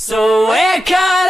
So caught up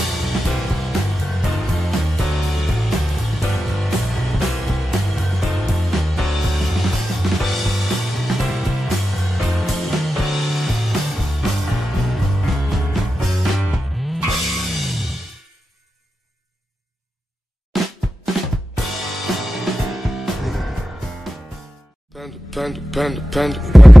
Panda, panda, panda, panda.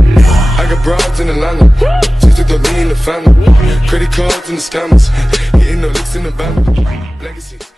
I got broads in Atlanta. Just to me in the family. Credit cards and the scammers. Hitting the licks in the band. Legacies.